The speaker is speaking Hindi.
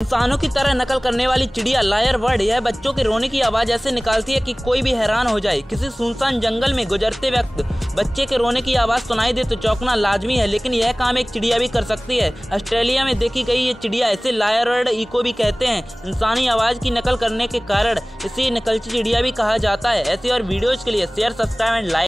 इंसानों की तरह नकल करने वाली चिड़िया लायर वर्ड यह बच्चों के रोने की आवाज़ ऐसे निकालती है कि कोई भी हैरान हो जाए। किसी सुनसान जंगल में गुजरते वक्त बच्चे के रोने की आवाज़ सुनाई दे तो चौंकना लाजमी है, लेकिन यह काम एक चिड़िया भी कर सकती है। ऑस्ट्रेलिया में देखी गई ये चिड़िया इसे लायर वर्ड इको भी कहते हैं। इंसानी आवाज़ की नकल करने के कारण इसे नकलची चिड़िया भी कहा जाता है। ऐसी और वीडियोज़ के लिए शेयर सब्सक्राइब एंड लाइक